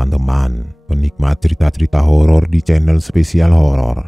teman-teman penikmat cerita-cerita horor di channel spesial horor.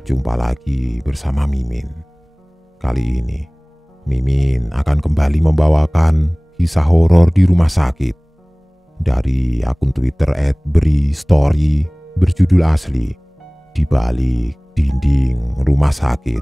Jumpa lagi bersama Mimin. Kali ini, Mimin akan kembali membawakan kisah horor di rumah sakit dari akun Twitter @bri_story berjudul asli di balik dinding rumah sakit.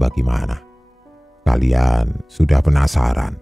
Bagaimana? Kalian sudah penasaran?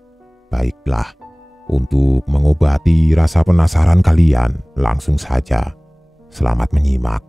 Baiklah, untuk mengobati rasa penasaran kalian, langsung saja selamat menyimak.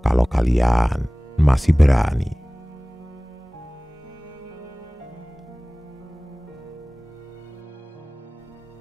Kalau kalian masih berani.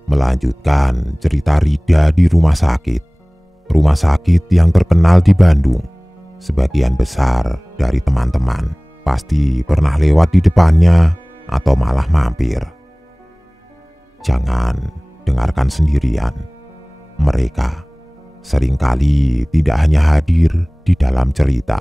Melanjutkan cerita Rida di rumah sakit. Rumah sakit yang terkenal di Bandung. Sebagian besar dari teman-teman pasti pernah lewat di depannya atau malah mampir. Jangan dengarkan sendirian. Mereka sering kali tidak hanya hadir di dalam cerita.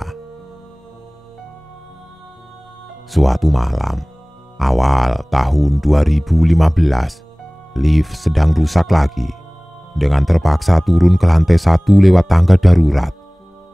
Suatu malam, awal tahun 2015, lift sedang rusak lagi. Dengan terpaksa turun ke lantai satu lewat tangga darurat.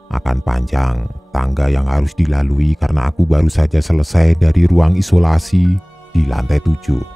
Akan panjang tangga yang harus dilalui karena aku baru saja selesai dari ruang isolasi di lantai tujuh.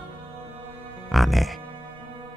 Aneh.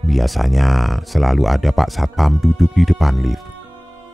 Biasanya selalu ada Pak Satpam duduk di depan lift.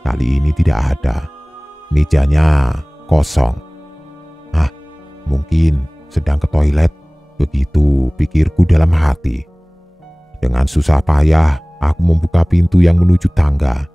Kali ini tidak ada. Mejanya kosong. Ah, mungkin sedang ke toilet. Begitu pikirku dalam hati. Dengan susah payah, aku membuka pintu yang menuju tangga.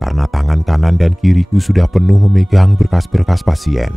Karena tangan kanan dan kiriku sudah penuh memegang berkas-berkas pasien.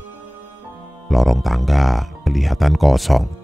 Lorong tangga kelihatan kosong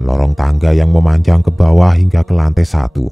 lorong tangga yang memanjang ke bawah hingga ke lantai satu.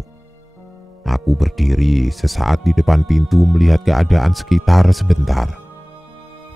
Aku berdiri sesaat di depan pintu melihat keadaan sekitar sebentar.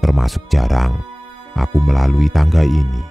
Termasuk jarang aku melalui tangga ini.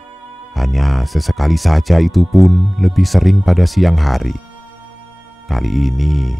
Hanya sesekali saja itu pun lebih sering pada siang hari. Kali ini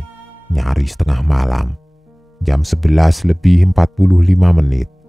nyaris tengah malam, jam 11 lebih 45 menit.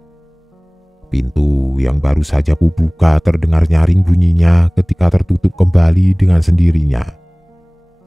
Pintu yang baru saja kubuka terdengar nyaring bunyinya ketika tertutup kembali dengan sendirinya.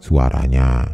Suaranya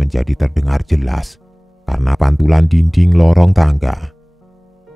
menjadi terdengar jelas karena pantulan dinding lorong tangga.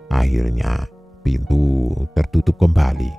Akhirnya pintu tertutup kembali.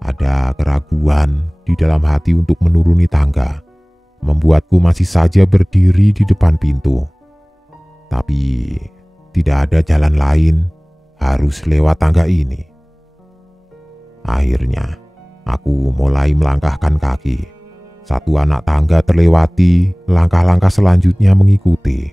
Ada keraguan di dalam hati untuk menuruni tangga, membuatku masih saja berdiri di depan pintu. Tapi tidak ada jalan lain harus lewat tangga ini. Akhirnya, aku mulai melangkahkan kaki. Satu anak tangga terlewati, langkah-langkah selanjutnya mengikuti.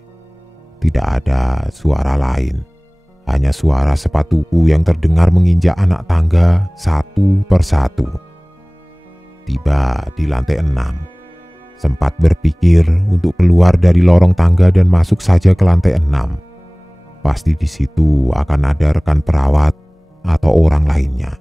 Tidak ada suara lain, hanya suara sepatuku yang terdengar menginjak anak tangga satu persatu. Tiba di lantai enam, sempat berpikir untuk keluar dari lorong tangga dan masuk saja ke lantai enam pasti di situ akan ada rekan perawat atau orang lainnya.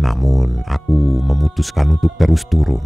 Namun, aku memutuskan untuk terus turun,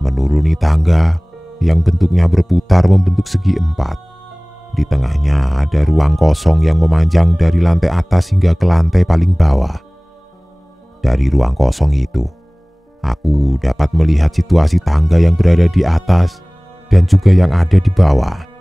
menuruni tangga yang bentuknya berputar membentuk segi empat. Di tengahnya ada ruang kosong yang memanjang dari lantai atas hingga ke lantai paling bawah. Dari ruang kosong itu, aku dapat melihat situasi tangga yang berada di atas dan juga yang ada di bawah.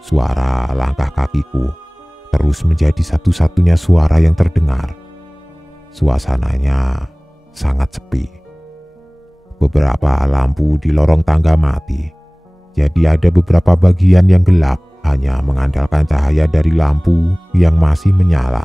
Suara langkah kakiku terus menjadi satu-satunya suara yang terdengar. Suasananya sangat sepi. Beberapa lampu di lorong tangga mati, jadi ada beberapa bagian yang gelap hanya mengandalkan cahaya dari lampu yang masih menyala.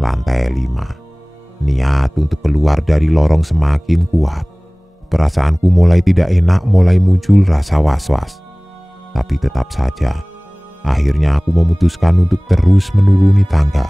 Lantai lima, niat untuk keluar dari lorong semakin kuat. Perasaanku mulai tidak enak, mulai muncul rasa was-was tapi tetap saja, akhirnya aku memutuskan untuk terus menuruni tangga.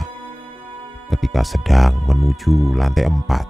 Ketika sedang menuju lantai empat,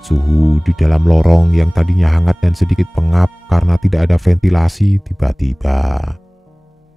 suhu di dalam lorong yang tadinya hangat dan sedikit pengap karena tidak ada ventilasi tiba-tiba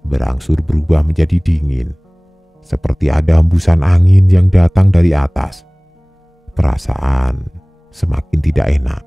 berangsur berubah menjadi dingin, seperti ada hembusan angin yang datang dari atas. Perasaan semakin tidak enak.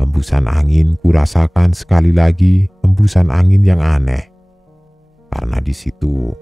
Hembusan angin kurasakan sekali lagi hembusan angin yang aneh. Karena di situ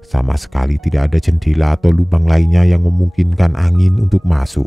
sama sekali tidak ada jendela atau lubang lainnya yang memungkinkan angin untuk masuk.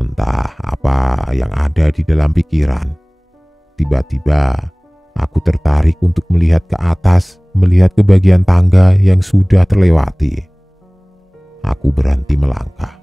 Entah apa yang ada di dalam pikiran. Tiba-tiba aku tertarik untuk melihat ke atas, melihat ke bagian tangga yang sudah terlewati. Aku berhenti melangkah,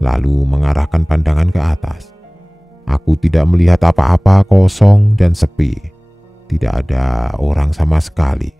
lalu mengarahkan pandangan ke atas. Aku tidak melihat apa-apa kosong dan sepi. Tidak ada orang sama sekali.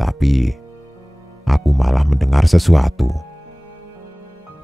Tapi aku malah mendengar sesuatu.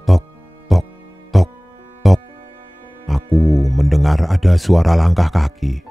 Tok, tok, tok, tok. Aku mendengar ada suara langkah kaki.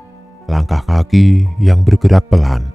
Langkah kaki yang bergerak pelan.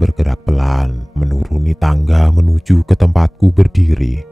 Bergerak pelan menuruni tangga menuju ke tempatku berdiri.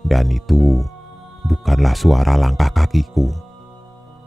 Dan itu bukanlah suara langkah kakiku.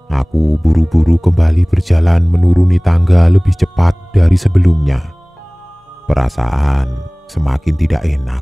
Aku buru-buru kembali berjalan menuruni tangga lebih cepat dari sebelumnya. Perasaan semakin tidak enak.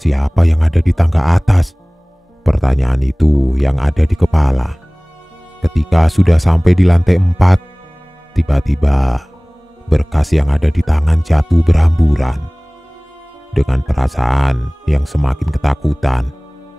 Siapa yang ada di tangga atas? Pertanyaan itu yang ada di kepala. Ketika sudah sampai di lantai empat, tiba-tiba berkas yang ada di tangan jatuh berhamburan. Dengan perasaan yang semakin ketakutan,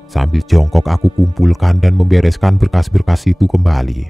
Sambil jongkok aku kumpulkan dan membereskan berkas-berkas itu kembali.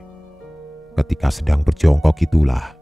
Ketika sedang berjongkok itulah,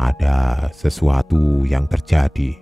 ada sesuatu yang terjadi.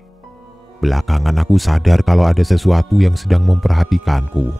Belakangan aku sadar kalau ada sesuatu yang sedang memperhatikanku.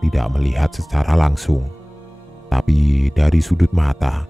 Tidak melihat secara langsung, tapi dari sudut mata,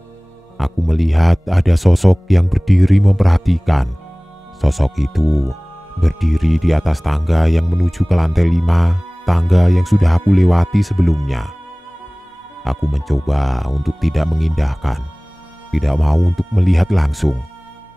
aku melihat ada sosok yang berdiri memperhatikan. Sosok itu berdiri di atas tangga yang menuju ke lantai lima tangga yang sudah aku lewati sebelumnya. Aku mencoba untuk tidak mengindahkan, tidak mau untuk melihat langsung.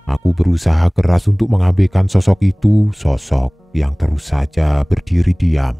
Aku berusaha keras untuk mengabaikan sosok itu, sosok yang terus saja berdiri diam.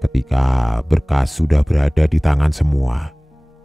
Ketika berkas sudah berada di tangan semua,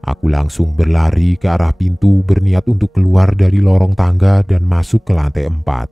aku langsung berlari ke arah pintu berniat untuk keluar dari lorong tangga dan masuk ke lantai empat.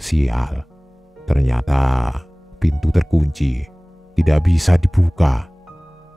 Sial, ternyata pintu terkunci, tidak bisa dibuka.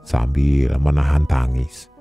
Sambil menahan tangis,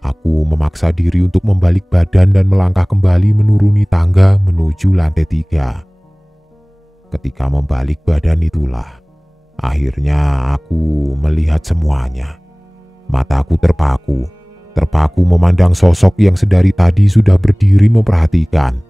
aku memaksa diri untuk membalik badan dan melangkah kembali menuruni tangga menuju lantai tiga. Ketika membalik badan itulah, akhirnya aku melihat semuanya. Mataku terpaku, terpaku memandang sosok yang sedari tadi sudah berdiri memperhatikan.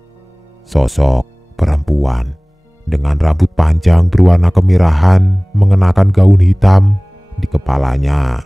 Sosok perempuan dengan rambut panjang berwarna kemerahan, mengenakan gaun hitam. Di kepalanya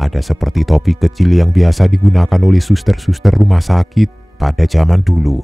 ada seperti topi kecil yang biasa digunakan oleh suster-suster rumah sakit pada zaman dulu.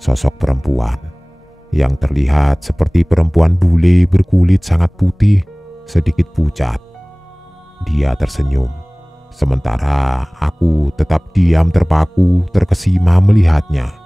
Sosok perempuan yang terlihat seperti perempuan bule berkulit sangat putih, sedikit pucat. Dia tersenyum, sementara aku tetap diam terpaku terkesima melihatnya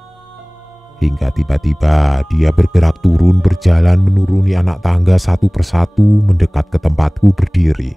hingga tiba-tiba dia bergerak turun berjalan menuruni anak tangga satu persatu mendekat ke tempatku berdiri.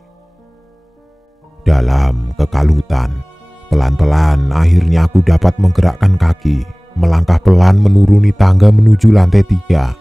Dalam kekalutan, pelan-pelan akhirnya aku dapat menggerakkan kaki, melangkah pelan menuruni tangga menuju lantai tiga.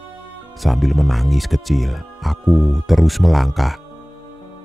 Sambil menangis kecil, aku terus melangkah.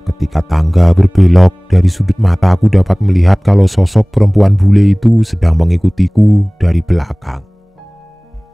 Ketika tangga berbelok dari sudut mata aku dapat melihat kalau sosok perempuan bule itu sedang mengikutiku dari belakang.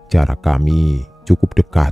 Jarak kami cukup dekat.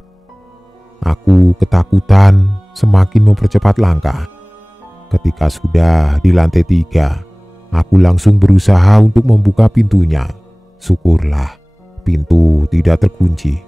Aku ketakutan semakin mempercepat langkah. Ketika sudah di lantai tiga, aku langsung berusaha untuk membuka pintunya. Syukurlah, pintu tidak terkunci.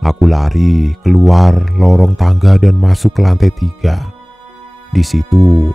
Aku lari keluar lorong tangga dan masuk ke lantai tiga. Di situ,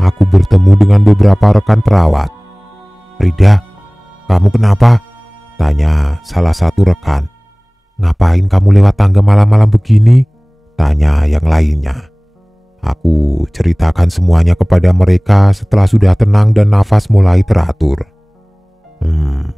aku bertemu dengan beberapa rekan perawat. Rida, kamu kenapa? Tanya salah satu rekan. Ngapain kamu lewat tangga malam-malam begini? Tanya yang lainnya. Aku ceritakan semuanya kepada mereka setelah sudah tenang dan nafas mulai teratur. Hmm,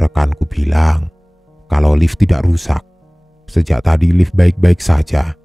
rekanku bilang kalau lift tidak rusak. Sejak tadi lift baik-baik saja.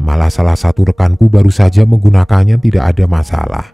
Malah salah satu rekanku baru saja menggunakannya tidak ada masalah.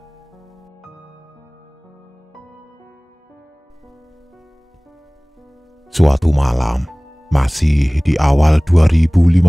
Suatu malam, masih di awal 2015,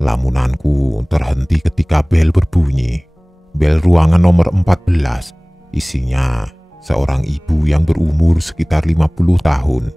lamunanku terhenti ketika bel berbunyi. Bel ruangan nomor 14, isinya seorang ibu yang berumur sekitar 50 tahun.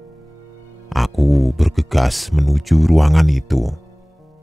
Aku bergegas menuju ruangan itu.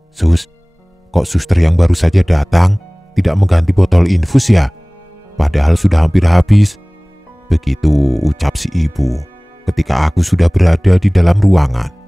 Sus, kok suster yang baru saja datang tidak mengganti botol infus ya? Padahal sudah hampir habis. Begitu ucap si ibu ketika aku sudah berada di dalam ruangan.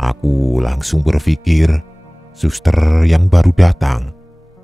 Aku langsung berpikir, suster yang baru datang,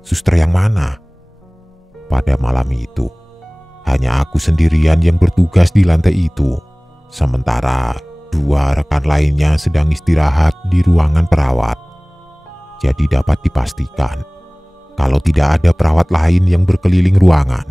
suster yang mana? Pada malam itu, hanya aku sendirian yang bertugas di lantai itu, sementara dua rekan lainnya sedang istirahat di ruangan perawat. Jadi dapat dipastikan, kalau tidak ada perawat lain yang berkeliling ruangan,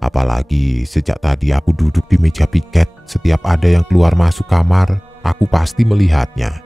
apalagi sejak tadi aku duduk di meja piket, setiap ada yang keluar masuk kamar, aku pasti melihatnya.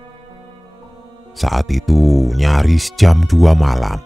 Saat itu nyaris jam 2 malam.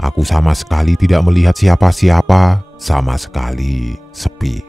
Aku sama sekali tidak melihat siapa-siapa, sama sekali sepi.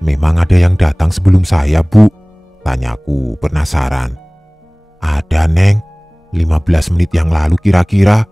Memang ada yang datang sebelum saya, Bu? Tanyaku penasaran. Ada, Neng. 15 menit yang lalu kira-kira.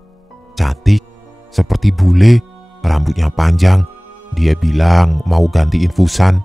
Cantik, seperti bule, rambutnya panjang. Dia bilang mau ganti infusan.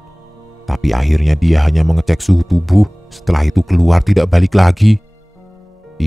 Tapi akhirnya dia hanya mengecek suhu tubuh, setelah itu keluar tidak balik lagi.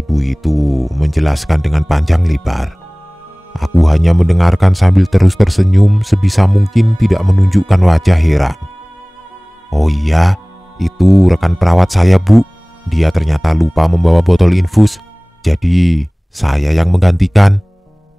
Ibu itu menjelaskan dengan panjang lebar. Aku hanya mendengarkan sambil terus tersenyum sebisa mungkin tidak menunjukkan wajah heran. Oh iya, itu rekan perawat saya bu. Dia ternyata lupa membawa botol infus, jadi saya yang menggantikan.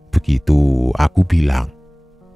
Begitu aku bilang.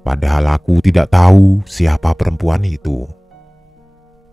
Padahal aku tidak tahu siapa perempuan itu.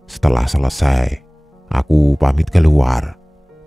Setelah selesai, aku pamit keluar.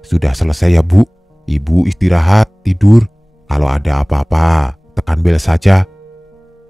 Sudah selesai ya bu? Ibu istirahat, tidur. Kalau ada apa-apa, tekan bel saja.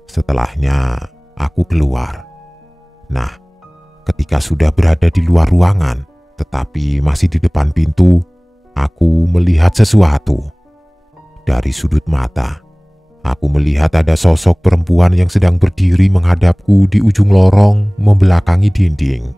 Setelahnya, aku keluar. Nah, ketika sudah berada di luar ruangan, tetapi masih di depan pintu, aku melihat sesuatu. Dari sudut mata, aku melihat ada sosok perempuan yang sedang berdiri menghadapku di ujung lorong membelakangi dinding.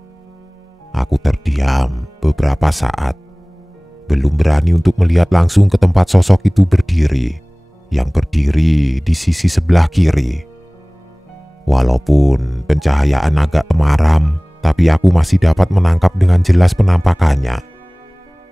Aku terdiam beberapa saat belum berani untuk melihat langsung ke tempat sosok itu berdiri, yang berdiri di sisi sebelah kiri. Walaupun pencahayaan agak temaram, tapi aku masih dapat menangkap dengan jelas penampakannya.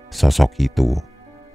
Sosok itu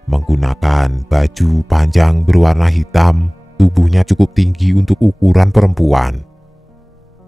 menggunakan baju panjang berwarna hitam, tubuhnya cukup tinggi untuk ukuran perempuan.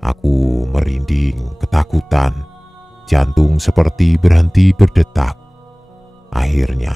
Aku merinding ketakutan, jantung seperti berhenti berdetak. Akhirnya,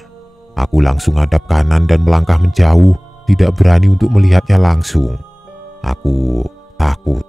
aku langsung hadap kanan dan melangkah menjauh, tidak berani untuk melihatnya langsung. Aku takut.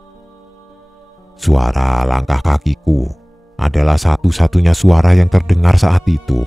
Suara langkah kakiku adalah satu-satunya suara yang terdengar saat itu.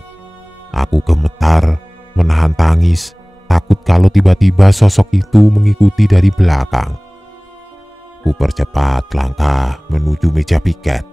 Aku gemetar, menahan tangis, takut kalau tiba-tiba sosok itu mengikuti dari belakang. Ku percepat langkah menuju meja piket.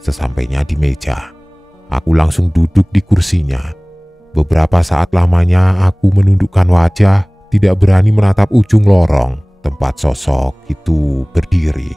Sesampainya di meja, Aku langsung duduk di kursinya. Beberapa saat lamanya aku menundukkan wajah, tidak berani menatap ujung lorong tempat sosok itu berdiri.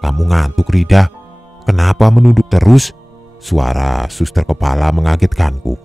Kamu ngantuk, Rida? Kenapa menunduk terus? Suara suster kepala mengagetkanku.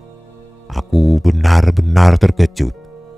Aku benar-benar terkejut,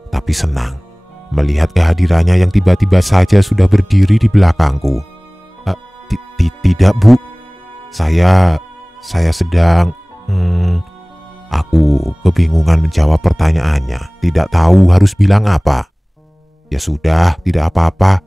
tapi senang melihat kehadirannya yang tiba-tiba saja sudah berdiri di belakangku. Uh, tidak, Bu. Saya saya sedang... Hmm, aku kebingungan menjawab pertanyaannya. Tidak tahu harus bilang apa. Ya sudah, tidak apa-apa.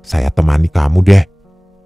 Saya temani kamu deh.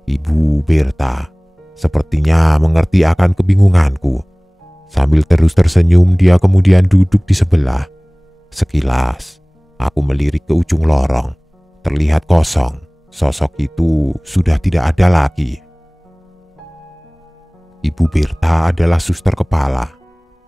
Ibu Berta sepertinya mengerti akan kebingunganku. Sambil terus tersenyum, dia kemudian duduk di sebelah. Sekilas, aku melirik ke ujung lorong. Terlihat kosong. Sosok itu sudah tidak ada lagi. Ibu Berta adalah suster kepala.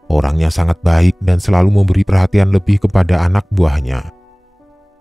Orangnya sangat baik dan selalu memberi perhatian lebih kepada anak buahnya.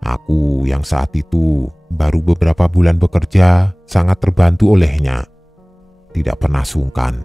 Aku yang saat itu baru beberapa bulan bekerja sangat terbantu olehnya. Tidak pernah sungkan,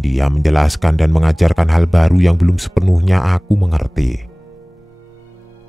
dia menjelaskan dan mengajarkan hal baru yang belum sepenuhnya aku mengerti.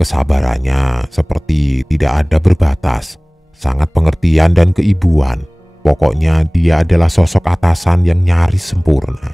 Kesabarannya seperti tidak ada berbatas, sangat pengertian dan keibuan. Pokoknya dia adalah sosok atasan yang nyaris sempurna.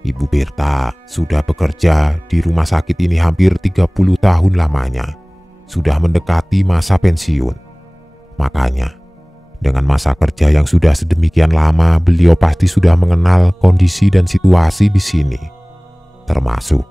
Ibu Berta sudah bekerja di rumah sakit ini hampir 30 tahun lamanya. Sudah mendekati masa pensiun. Makanya, dengan masa kerja yang sudah sedemikian lama, beliau pasti sudah mengenal kondisi dan situasi di sini. Termasuk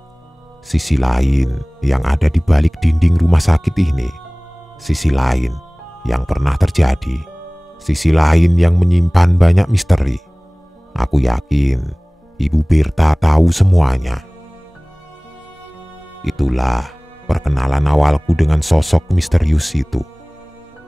sisi lain yang ada di balik dinding rumah sakit ini. Sisi lain yang pernah terjadi sisi lain yang menyimpan banyak misteri. Aku yakin Ibu Berta tahu semuanya. Itulah perkenalan awalku dengan sosok misterius itu.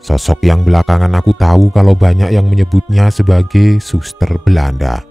Sosok yang belakangan aku tahu kalau banyak yang menyebutnya sebagai suster Belanda.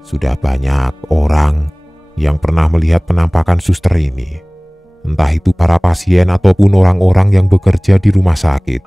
Sudah banyak orang yang pernah melihat penampakan suster ini. Entah itu para pasien ataupun orang-orang yang bekerja di rumah sakit.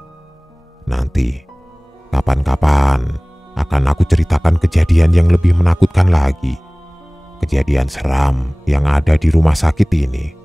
Nanti, kapan-kapan akan aku ceritakan kejadian yang lebih menakutkan lagi. Kejadian seram yang ada di rumah sakit ini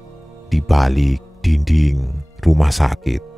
di balik dinding rumah sakit.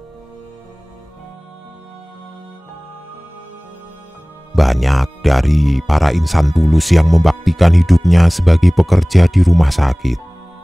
Banyak dari para insan tulus yang membaktikan hidupnya sebagai pekerja di rumah sakit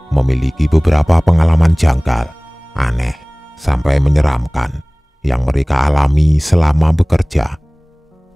memiliki beberapa pengalaman janggal, aneh, sampai menyeramkan yang mereka alami selama bekerja.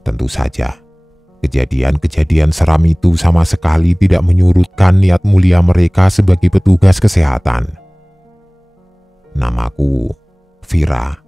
Tentu saja, kejadian-kejadian seram itu sama sekali tidak menyurutkan niat mulia mereka sebagai petugas kesehatan. Namaku Vira.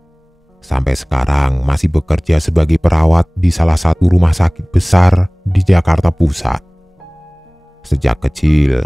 Sampai sekarang masih bekerja sebagai perawat di salah satu rumah sakit besar di Jakarta Pusat. Sejak kecil,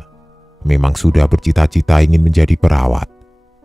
memang sudah bercita-cita ingin menjadi perawat.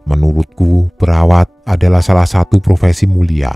Menurutku, perawat adalah salah satu profesi mulia,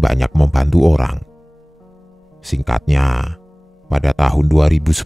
banyak membantu orang. Singkatnya, pada tahun 2010,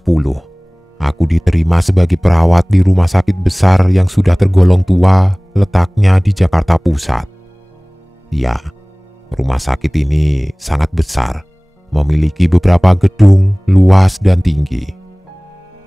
aku diterima sebagai perawat di rumah sakit besar yang sudah tergolong tua letaknya di Jakarta Pusat. Ya, rumah sakit ini sangat besar, memiliki beberapa gedung luas dan tinggi.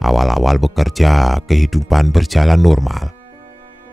Awal-awal bekerja, kehidupan berjalan normal.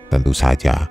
Tentu saja,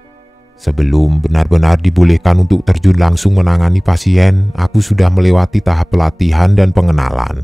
sebelum benar-benar dibolehkan untuk terjun langsung menangani pasien, aku sudah melewati tahap pelatihan dan pengenalan.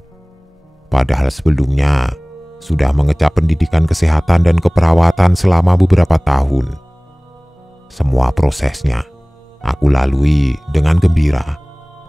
Padahal sebelumnya, sudah mengecap pendidikan kesehatan dan keperawatan selama beberapa tahun. Semua prosesnya aku lalui dengan gembira.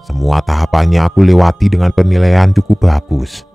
Semua tahapannya aku lewati dengan penilaian cukup bagus.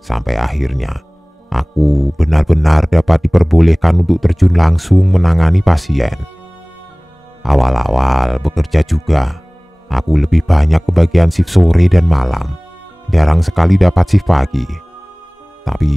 Sampai akhirnya aku benar-benar dapat diperbolehkan untuk terjun langsung menangani pasien. Awal-awal bekerja juga, aku lebih banyak kebagian shift sore dan malam. Jarang sekali dapat shift pagi. Tapi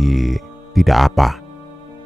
tidak apa,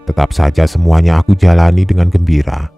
tetap saja semuanya aku jalani dengan gembira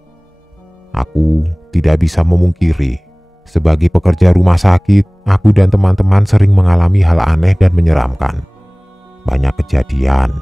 Aku tidak bisa memungkiri, sebagai pekerja rumah sakit, aku dan teman-teman sering mengalami hal aneh dan menyeramkan. Banyak kejadian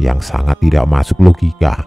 yang sangat tidak masuk logika.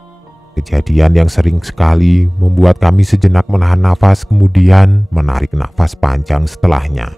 Kejadian yang sering sekali membuat kami sejenak menahan nafas kemudian menarik nafas panjang setelahnya.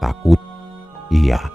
Takut? Iya.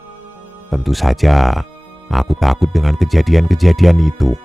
Tentu saja aku takut dengan kejadian-kejadian itu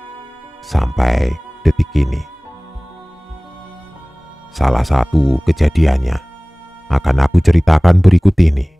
sampai detik ini. Salah satu kejadiannya akan aku ceritakan berikut ini.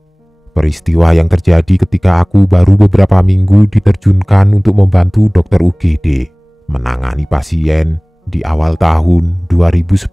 Peristiwa yang terjadi ketika aku baru beberapa minggu diterjunkan untuk membantu dokter UGD menangani pasien di awal tahun 2010.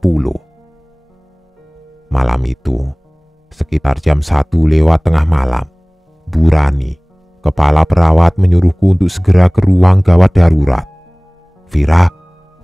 Malam itu, sekitar jam 1 lewat tengah malam, Burani, kepala perawat menyuruhku untuk segera ke ruang gawat darurat. Vira,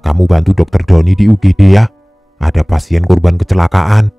kamu bantu dokter Doni di UGD ya? ada pasien korban kecelakaan.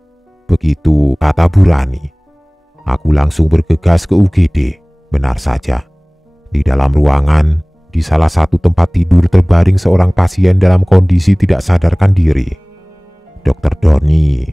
Begitu kata Burani. Aku langsung bergegas ke UGD. Benar saja. Di dalam ruangan, di salah satu tempat tidur terbaring seorang pasien dalam kondisi tidak sadarkan diri. Dokter Doni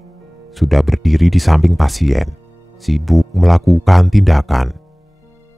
sudah berdiri di samping pasien, sibuk melakukan tindakan.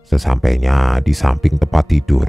Sesampainya di samping tempat tidur,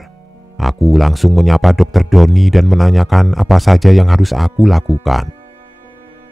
aku langsung menyapa dokter Doni dan menanyakan apa saja yang harus aku lakukan.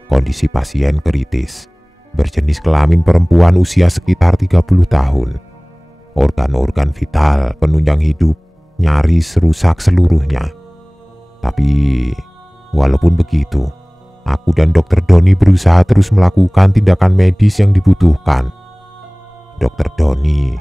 Kondisi pasien kritis, berjenis kelamin perempuan usia sekitar 30 tahun. Organ-organ vital penunjang hidup nyaris rusak seluruhnya. Tapi walaupun begitu, aku dan dokter Doni berusaha terus melakukan tindakan medis yang dibutuhkan. Dokter Doni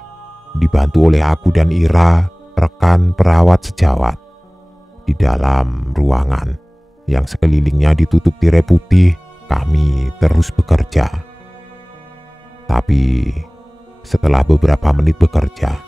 dibantu oleh aku dan Ira, rekan perawat sejawat. Di dalam ruangan yang sekelilingnya ditutup tirai putih kami terus bekerja. Tapi setelah beberapa menit bekerja,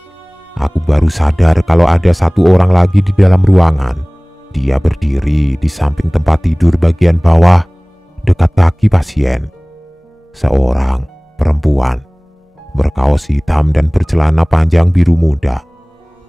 aku baru sadar kalau ada satu orang lagi di dalam ruangan. Dia berdiri di samping tempat tidur bagian bawah, dekat kaki pasien. Seorang perempuan. berkaos hitam dan bercelana panjang biru muda.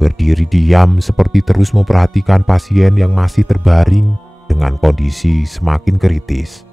Berdiri diam seperti terus memperhatikan pasien yang masih terbaring dengan kondisi semakin kritis.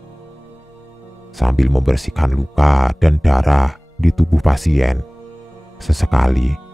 Sambil membersihkan luka dan darah di tubuh pasien, sesekali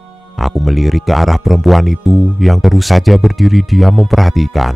aku melirik ke arah perempuan itu yang terus saja berdiri diam memperhatikan.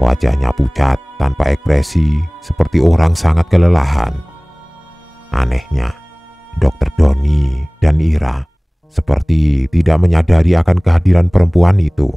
Wajahnya pucat tanpa ekspresi seperti orang sangat kelelahan. Anehnya, Dokter Doni dan Ira seperti tidak menyadari akan kehadiran perempuan itu.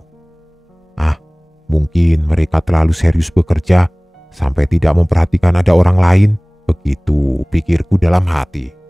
Ah, mungkin mereka terlalu serius bekerja sampai tidak memperhatikan ada orang lain. Begitu pikirku dalam hati.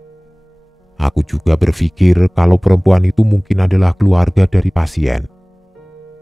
Aku juga berpikir kalau perempuan itu mungkin adalah keluarga dari pasien.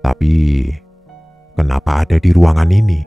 Tapi, kenapa ada di ruangan ini?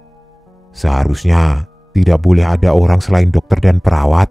Seharusnya tidak boleh ada orang selain dokter dan perawat.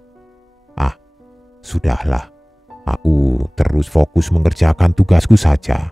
Ah, sudahlah. Aku terus fokus mengerjakan tugasku saja.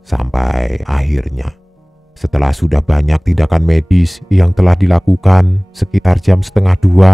Sampai akhirnya, setelah sudah banyak tindakan medis yang telah dilakukan sekitar jam setengah dua,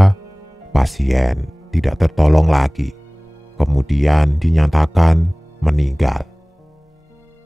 pasien tidak tertolong lagi. Kemudian dinyatakan meninggal.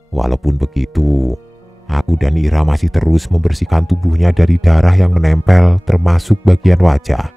Walaupun begitu, aku dan Ira masih terus membersihkan tubuhnya dari darah yang menempel termasuk bagian wajah.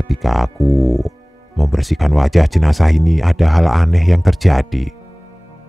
Ketika aku Membersihkan wajah jenazah ini ada hal aneh yang terjadi.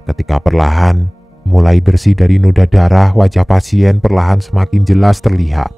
Ketika perlahan mulai bersih dari noda darah, wajah pasien perlahan semakin jelas terlihat.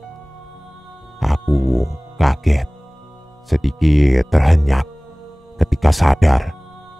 Aku kaget, sedikit terhenyak ketika sadar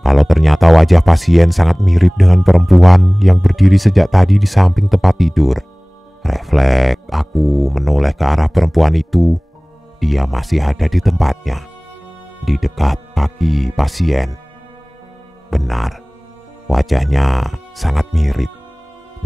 kalau ternyata wajah pasien sangat mirip dengan perempuan yang berdiri sejak tadi di samping tempat tidur. Refleks aku menoleh ke arah perempuan itu, dia masih ada di tempatnya di dekat kaki pasien. Benar, wajahnya sangat mirip.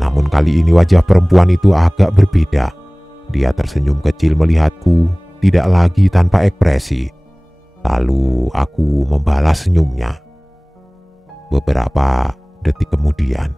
Namun kali ini wajah perempuan itu agak berbeda. Dia tersenyum kecil melihatku, tidak lagi tanpa ekspresi. Lalu aku membalas senyumnya. Beberapa detik kemudian,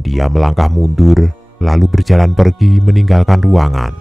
dia melangkah mundur lalu berjalan pergi meninggalkan ruangan.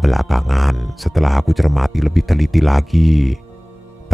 Belakangan, setelah aku cermati lebih teliti lagi,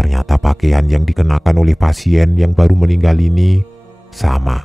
Ternyata pakaian yang dikenakan oleh pasien yang baru meninggal ini sama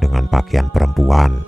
dengan pakaian perempuan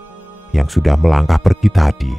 yang sudah melangkah pergi tadi.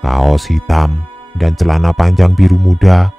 Kaos hitam dan celana panjang biru muda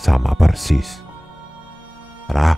sama persis. Rah,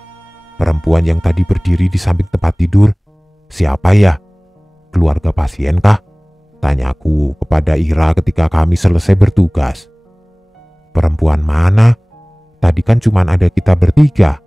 perempuan yang tadi berdiri di samping tempat tidur, siapa ya? Keluarga pasien kah? Tanyaku kepada Ira ketika kami selesai bertugas. Perempuan mana? Tadi kan cuma ada kita bertiga,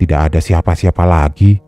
tidak ada siapa-siapa lagi.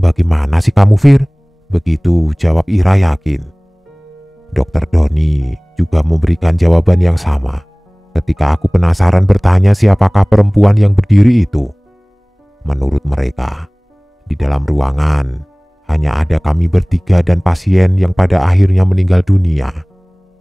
Bagaimana sih kamu, Fir? Begitu jawab Ira yakin. Dokter Doni juga memberikan jawaban yang sama. Ketika aku penasaran bertanya siapakah perempuan yang berdiri itu. Menurut mereka, di dalam ruangan hanya ada kami bertiga dan pasien yang pada akhirnya meninggal dunia.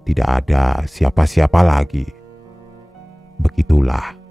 Tidak ada siapa-siapa lagi. Begitulah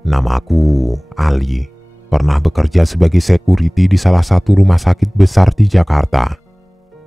Namaku Ali, pernah bekerja sebagai security di salah satu rumah sakit besar di Jakarta.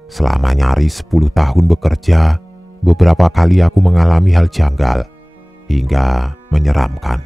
Selama nyaris 10 tahun bekerja, beberapa kali aku mengalami hal janggal hingga menyeramkan.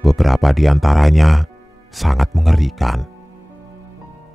Beberapa di antaranya sangat mengerikan.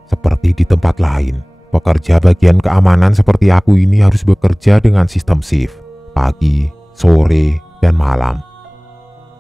Seperti di tempat lain, pekerja bagian keamanan seperti aku ini harus bekerja dengan sistem shift, pagi, sore, dan malam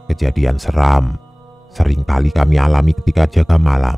Kejadian seram sering kali kami alami ketika jaga malam.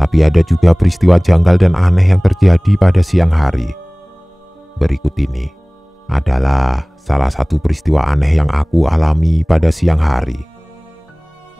Tapi ada juga peristiwa janggal dan aneh yang terjadi pada siang hari. Berikut ini adalah salah satu peristiwa aneh yang aku alami pada siang hari.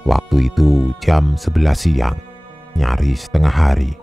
Waktu itu jam 11 siang, nyaris tengah hari.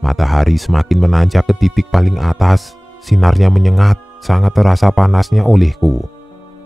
Matahari semakin menanjak ke titik paling atas, sinarnya menyengat, sangat terasa panasnya olehku.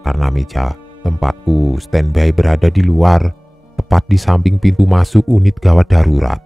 Karena meja Tempatku standby berada di luar, tepat di samping pintu masuk unit gawat darurat.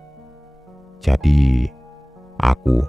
Jadi, aku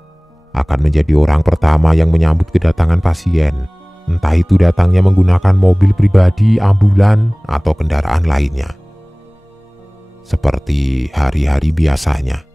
akan menjadi orang pertama yang menyambut kedatangan pasien, entah itu datangnya menggunakan mobil pribadi, ambulan, atau kendaraan lainnya. Seperti hari-hari biasanya,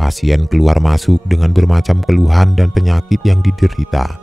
pasien keluar masuk dengan bermacam keluhan dan penyakit yang diderita.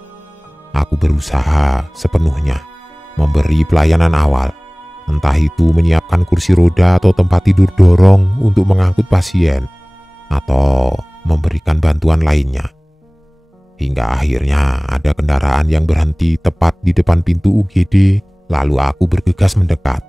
Aku berusaha sepenuhnya memberi pelayanan awal, Entah itu menyiapkan kursi roda atau tempat tidur dorong untuk mengangkut pasien, atau memberikan bantuan lainnya. Hingga akhirnya ada kendaraan yang berhenti tepat di depan pintu UGD, lalu aku bergegas mendekat.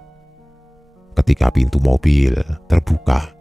Ketika pintu mobil terbuka,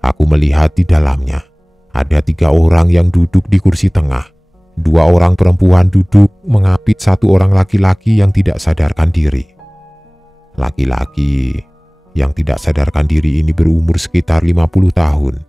aku melihat di dalamnya ada tiga orang yang duduk di kursi tengah. Dua orang perempuan duduk mengapit satu orang laki-laki yang tidak sadarkan diri. Laki-laki yang tidak sadarkan diri ini berumur sekitar 50 tahun.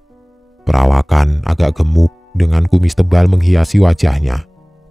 Perawakan agak gemuk dengan kumis tebal menghiasi wajahnya,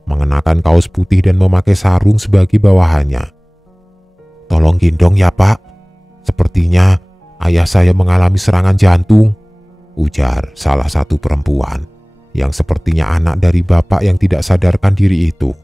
mengenakan kaos putih dan memakai sarung sebagai bawahannya. Tolong gendong ya pak, sepertinya ayah saya mengalami serangan jantung, ujar salah satu perempuan yang sepertinya anak dari bapak yang tidak sadarkan diri itu.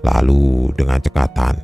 Lalu dengan cekatan,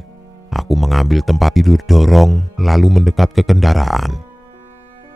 aku mengambil tempat tidur dorong lalu mendekat ke kendaraan.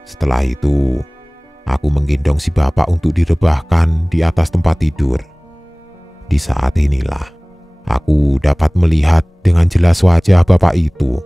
Setelah itu, aku menggendong si bapak untuk direbahkan di atas tempat tidur. Di saat inilah, aku dapat melihat dengan jelas wajah bapak itu.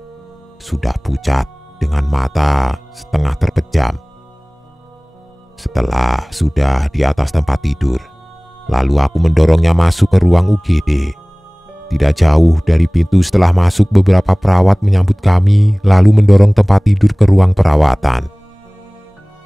Sudah pucat dengan mata setengah terpejam setelah sudah di atas tempat tidur, lalu aku mendorongnya masuk ke ruang UGD. Tidak jauh dari pintu setelah masuk beberapa perawat menyambut kami lalu mendorong tempat tidur ke ruang perawatan.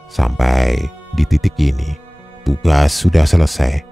Sampai di titik ini, tugas sudah selesai.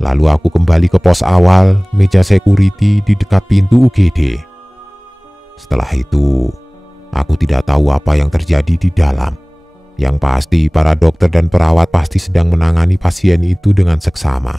Lalu aku kembali ke pos awal meja security di dekat pintu UGD. Setelah itu, aku tidak tahu apa yang terjadi di dalam. Yang pasti para dokter dan perawat pasti sedang menangani pasien itu dengan seksama.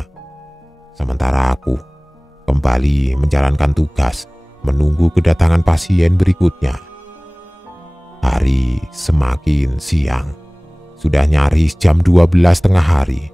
Sementara aku kembali menjalankan tugas menunggu kedatangan pasien berikutnya. Hari semakin siang. Sudah nyaris jam 12 tengah hari.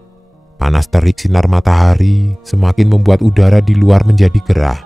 Panas terik sinar matahari semakin membuat udara di luar menjadi gerah.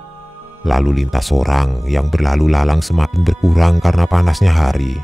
Lalu lintas orang yang berlalu lalang semakin berkurang karena panasnya hari.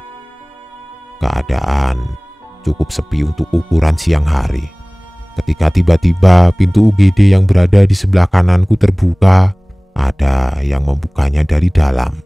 Keadaan cukup sepi untuk ukuran siang hari. Ketika tiba-tiba pintu UGD yang berada di sebelah kananku terbuka, ada yang membukanya dari dalam.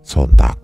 Sontak,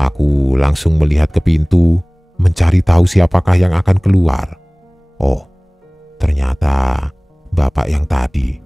aku langsung melihat ke pintu, mencari tahu siapakah yang akan keluar. Oh, ternyata bapak yang tadi.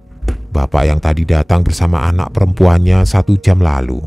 Bapak yang tadi datang bersama anak perempuannya satu jam lalu.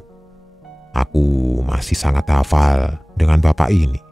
Aku masih sangat hafal dengan bapak ini.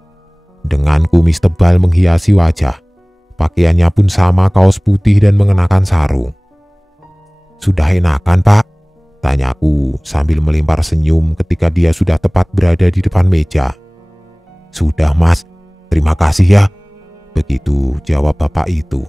Dengan kumis tebal menghiasi wajah, pakaiannya pun sama kaos putih dan mengenakan sarung. Sudah enakan pak? Tanyaku sambil melempar senyum ketika dia sudah tepat berada di depan meja. Sudah mas, terima kasih ya. Begitu jawab bapak itu.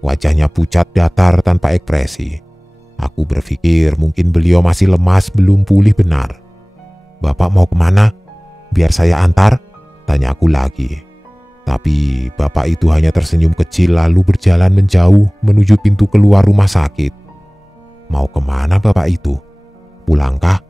Wajahnya pucat datar tanpa ekspresi. Aku berpikir mungkin beliau masih lemas belum pulih benar. Bapak mau ke mana? Biar saya antar? Tanya aku lagi. Tapi bapak itu hanya tersenyum kecil lalu berjalan menjauh menuju pintu keluar rumah sakit. Mau ke mana bapak itu? Pulangkah?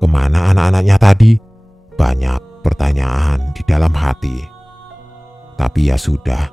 Ke mana anak-anaknya tadi? Banyak pertanyaan di dalam hati. Tapi ya sudah,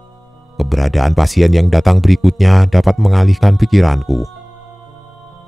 keberadaan pasien yang datang berikutnya dapat mengalihkan pikiranku.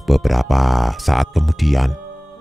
Beberapa saat kemudian,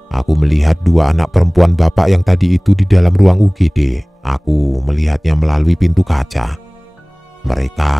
Aku melihat dua anak perempuan bapak yang tadi itu di dalam ruang UGD. Aku melihatnya melalui pintu kaca. Mereka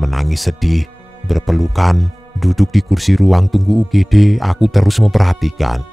menangis sedih, berpelukan, duduk di kursi ruang tunggu UGD. Aku terus memperhatikan.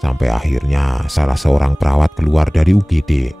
Sampai akhirnya salah seorang perawat keluar dari UGD.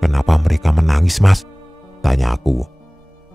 Kenapa mereka menangis mas? Tanya aku.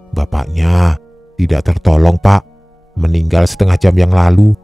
Bapaknya tidak tertolong pak. Meninggal setengah jam yang lalu.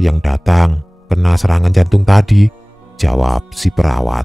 Yang datang kena serangan jantung tadi, jawab si perawat.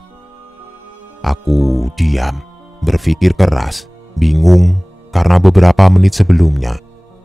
Aku diam, berpikir keras, bingung karena beberapa menit sebelumnya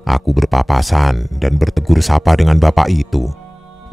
aku berpapasan dan bertegur sapa dengan bapak itu.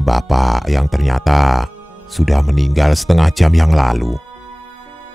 Bapak yang ternyata sudah meninggal setengah jam yang lalu.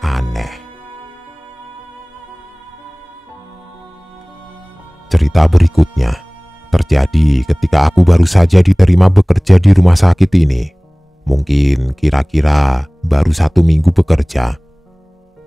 Aneh. Cerita berikutnya terjadi ketika aku baru saja diterima bekerja di rumah sakit ini. Mungkin kira-kira baru satu minggu bekerja.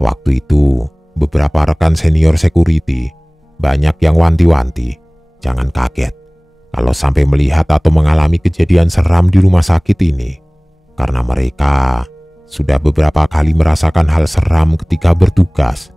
Waktu itu, beberapa rekan senior security banyak yang wanti-wanti. Jangan kaget kalau sampai melihat atau mengalami kejadian seram di rumah sakit ini. Karena mereka sudah beberapa kali merasakan hal seram ketika bertugas.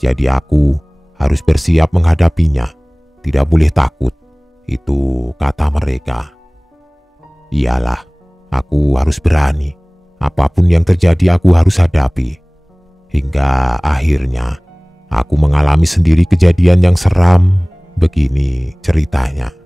Jadi aku harus bersiap menghadapinya. Tidak boleh takut. Itu kata mereka. Iyalah, aku harus berani. Apa pun yang terjadi aku harus hadapi. Hingga akhirnya aku mengalami sendiri kejadian yang seram. Begini ceritanya.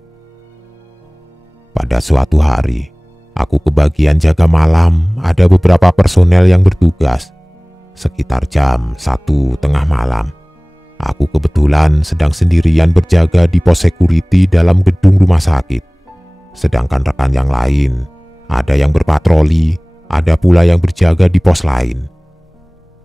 Pada suatu hari, Aku kebagian jaga malam, ada beberapa personel yang bertugas. Sekitar jam satu tengah malam, aku kebetulan sedang sendirian berjaga di pos security dalam gedung rumah sakit. Sedangkan rekan yang lain, ada yang berpatroli, ada pula yang berjaga di pos lain.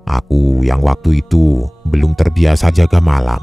Aku yang waktu itu belum terbiasa jaga malam.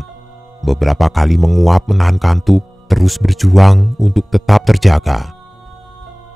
Beberapa kali menguap menahan kantuk, terus berjuang untuk tetap terjaga.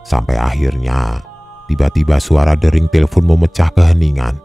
Sampai akhirnya, tiba-tiba suara dering telepon memecah keheningan.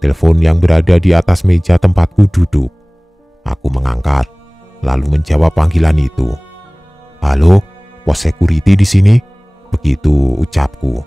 Telepon yang berada di atas meja tempatku duduk. Aku mengangkat, lalu menjawab panggilan itu. Halo, pos security di sini? Begitu ucapku.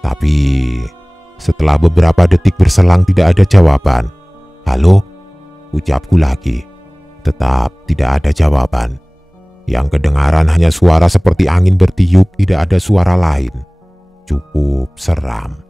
Tapi setelah beberapa detik berselang tidak ada jawaban. Halo, ucapku lagi. Tetap tidak ada jawaban. Yang kedengaran hanya suara seperti angin bertiup, tidak ada suara lain. Cukup seram.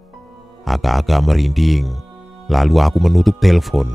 Agak-agak merinding, lalu aku menutup telepon.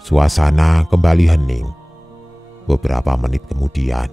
Suasana kembali hening. Beberapa menit kemudian,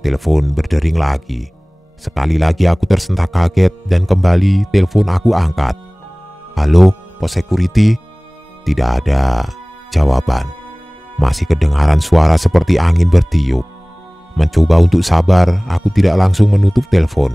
telepon berdering lagi. Sekali lagi aku tersentak kaget dan kembali telepon aku angkat. Halo, pos security? Tidak ada jawaban. Masih kedengaran suara seperti angin bertiup. Mencoba untuk sabar, aku tidak langsung menutup telepon.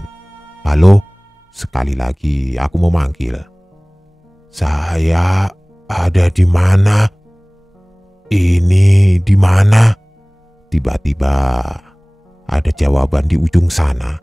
Halo, sekali lagi aku memanggil. Saya ada di mana? Ini di mana? Tiba-tiba ada jawaban di ujung sana.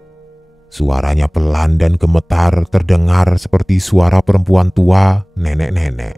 Suaranya pelan dan gemetar terdengar seperti suara perempuan tua nenek-nenek.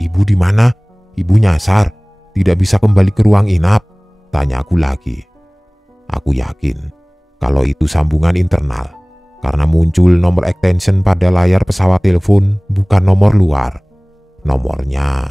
Ibu di mana? Ibu nyasar, tidak bisa kembali ke ruang inap. Tanya aku lagi. Aku yakin kalau itu sambungan internal karena muncul nomor extension pada layar pesawat telepon bukan nomor luar. Nomornya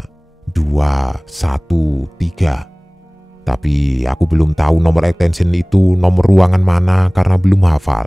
213. Tapi aku belum tahu nomor extension itu nomor ruangan mana karena belum hafal.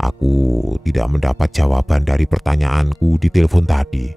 Aku tidak mendapat jawaban dari pertanyaanku di telepon tadi.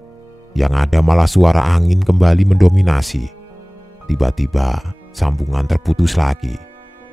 Yang ada malah suara angin kembali mendominasi. Tiba-tiba Sambungan terputus lagi,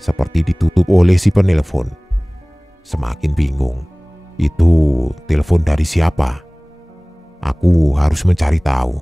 seperti ditutup oleh si penelpon. Semakin bingung, itu telepon dari siapa? Aku harus mencari tahu,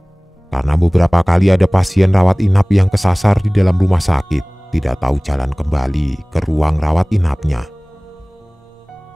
karena beberapa kali ada pasien rawat inap yang kesasar di dalam rumah sakit, tidak tahu jalan kembali ke ruang rawat inapnya.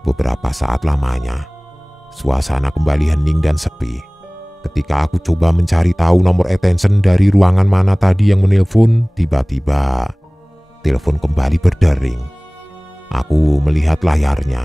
Beberapa saat lamanya, suasana kembali hening dan sepi. Ketika aku coba mencari tahu nomor attention dari ruangan mana tadi yang menelpon, tiba-tiba telepon kembali berdering. Aku melihat layarnya.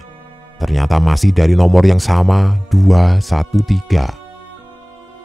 Ternyata masih dari nomor yang sama 213.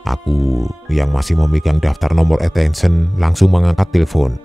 Aku yang masih memegang daftar nomor attention langsung mengangkat telepon.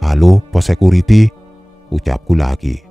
Halo, pos security? Ucapku lagi.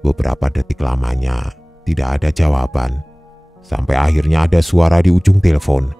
Beberapa detik lamanya tidak ada jawaban. Sampai akhirnya ada suara di ujung telepon.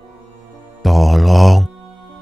Tolong,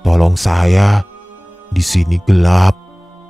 tolong saya. Di sini gelap,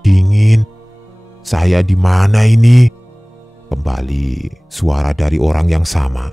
dingin. Saya di mana ini? Kembali suara dari orang yang sama.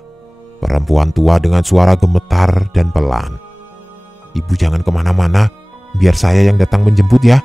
Perempuan tua dengan suara gemetar dan pelan. Ibu jangan ke mana-mana, biar saya yang datang menjemput ya.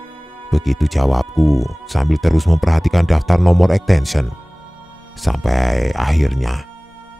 Begitu jawabku sambil terus memperhatikan daftar nomor extension. Sampai akhirnya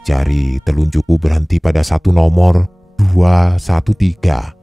Jari telunjukku berhenti pada satu nomor 213.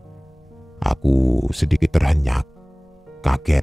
Aku sedikit terhenyak, kaget,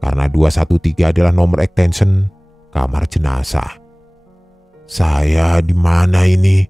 karena 213 adalah nomor extension kamar jenazah. Saya di mana ini?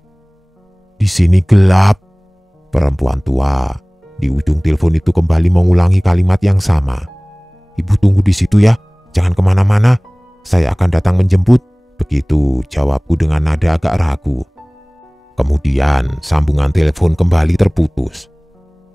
Di sini gelap. Perempuan tua di ujung telepon itu kembali mengulangi kalimat yang sama. Ibu tunggu di situ ya, jangan ke mana-mana. Saya akan datang menjemput. Begitu jawabku dengan nada agak ragu. Kemudian sambungan telepon kembali terputus.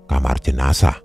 Kamar jenazah.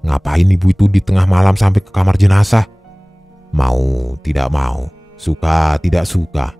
Ngapain ibu itu di tengah malam sampai ke kamar jenazah? Mau tidak mau, suka tidak suka,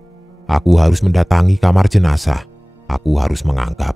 aku harus mendatangi kamar jenazah. Aku harus menganggap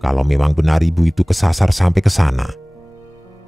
kalau memang benar ibu itu kesasar sampai ke sana.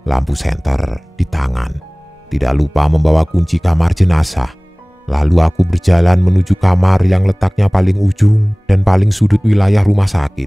Lampu senter di tangan, tidak lupa membawa kunci kamar jenazah. Lalu aku berjalan menuju kamar yang letaknya paling ujung dan paling sudut wilayah rumah sakit.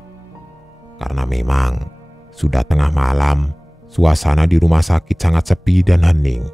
Karena memang sudah tengah malam, suasana di rumah sakit sangat sepi dan hening.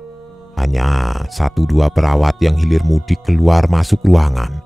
Hanya satu dua perawat yang hilir mudik keluar masuk ruangan.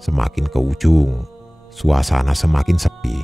Semakin ke ujung, suasana semakin sepi.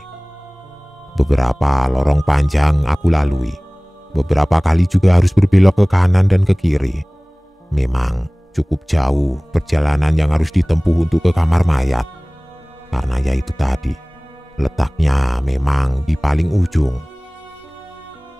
Beberapa lorong panjang aku lalui. Beberapa kali juga harus berbelok ke kanan dan ke kiri. Memang cukup jauh perjalanan yang harus ditempuh untuk ke kamar mayat. Karena ya itu tadi, letaknya memang di paling ujung.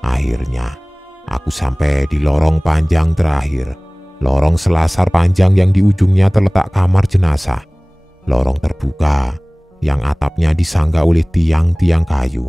Akhirnya, Aku sampai di lorong panjang terakhir. Lorong selasar panjang yang di ujungnya terletak kamar jenazah. Lorong terbuka yang atapnya disangga oleh tiang-tiang kayu.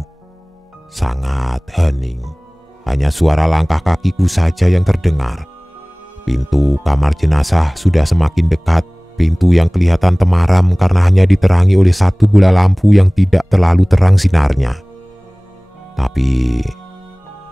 Sangat hening. Hanya suara langkah kakiku saja yang terdengar. Pintu kamar jenazah sudah semakin dekat. Pintu yang kelihatan temaram karena hanya diterangi oleh satu bola lampu yang tidak terlalu terang sinarnya. Tapi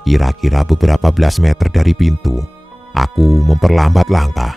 Kira-kira beberapa belas meter dari pintu, aku memperlambat langkah.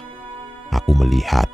Aku melihat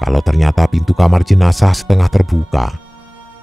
kalau ternyata pintu kamar jenazah setengah terbuka.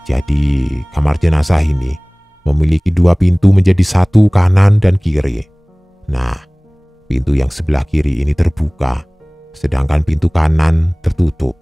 Jadi kamar jenazah ini memiliki dua pintu menjadi satu kanan dan kiri. Nah, pintu yang sebelah kiri ini terbuka, sedangkan pintu kanan tertutup.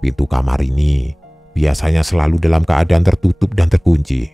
Pintu kamar ini biasanya selalu dalam keadaan tertutup dan terkunci.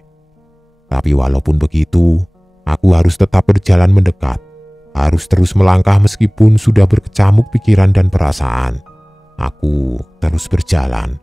Tapi walaupun begitu, Aku harus tetap berjalan mendekat, harus terus melangkah meskipun sudah berkecamuk pikiran dan perasaan. Aku terus berjalan.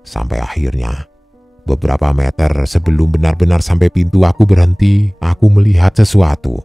Sampai akhirnya, beberapa meter sebelum benar-benar sampai pintu aku berhenti, aku melihat sesuatu.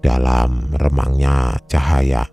Dalam remangnya cahaya,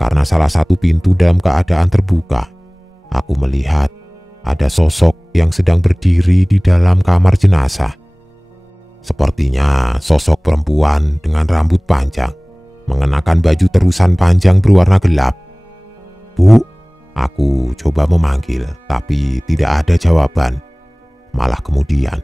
karena salah satu pintu dalam keadaan terbuka, aku melihat ada sosok yang sedang berdiri di dalam kamar jenazah. Sepertinya sosok perempuan dengan rambut panjang, mengenakan baju terusan panjang berwarna gelap. Bu, aku coba memanggil, tapi tidak ada jawaban. Malah kemudian,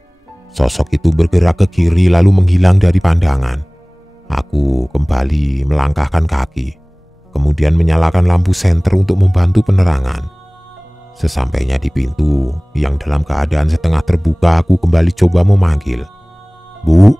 sosok itu bergerak ke kiri lalu menghilang dari pandangan. Aku kembali melangkahkan kaki, kemudian menyalakan lampu senter untuk membantu penerangan. Sesampainya di pintu yang dalam keadaan setengah terbuka, aku kembali coba memanggil. Bu,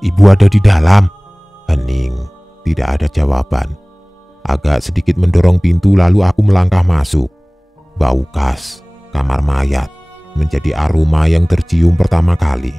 ibu ada di dalam. Hening, tidak ada jawaban. Agak sedikit mendorong pintu lalu aku melangkah masuk. Bau khas, kamar mayat, menjadi aroma yang tercium pertama kali.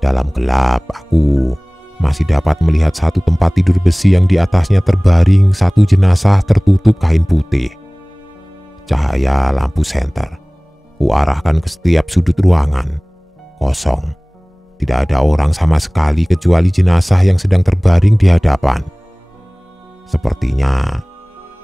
Dalam gelap, aku masih dapat melihat satu tempat tidur besi yang di atasnya terbaring satu jenazah tertutup kain putih. Cahaya lampu senter, kuarahkan ke setiap sudut ruangan, kosong. Tidak ada orang sama sekali kecuali jenazah yang sedang terbaring di hadapan. Sepertinya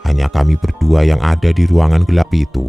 hanya kami berdua yang ada di ruangan gelap itu,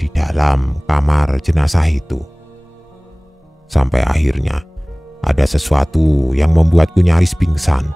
di dalam kamar jenazah itu. Sampai akhirnya ada sesuatu yang membuatku nyaris pingsan,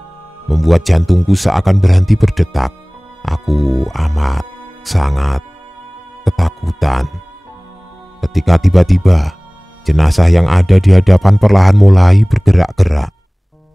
membuat jantungku seakan berhenti berdetak. Aku amat sangat ketakutan. Ketika tiba-tiba Jenazah yang ada di hadapan perlahan mulai bergerak-gerak.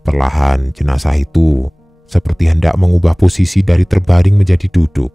Perlahan jenazah itu seperti hendak mengubah posisi dari terbaring menjadi duduk.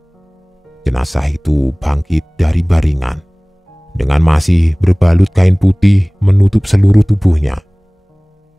Jenazah itu bangkit dari baringan dengan masih berbalut kain putih menutup seluruh tubuhnya.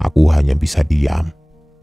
Aku hanya bisa diam,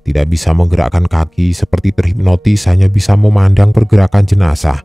tidak bisa menggerakkan kaki seperti terhipnotis hanya bisa memandang pergerakan jenazah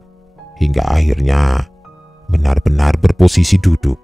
hingga akhirnya benar-benar berposisi duduk.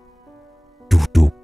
Duduk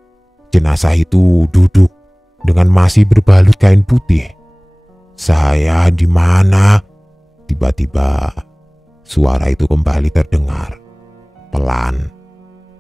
Jenazah itu duduk dengan masih berbalut kain putih. Saya di mana? Tiba-tiba suara itu kembali terdengar. Pelan.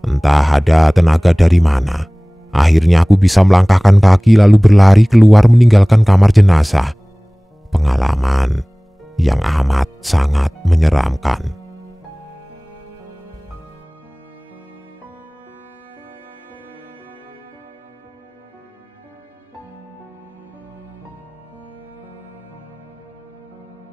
Entah ada tenaga dari mana. Akhirnya aku bisa melangkahkan kaki lalu berlari keluar meninggalkan kamar jenazah. Pengalaman yang amat sangat menyeramkan.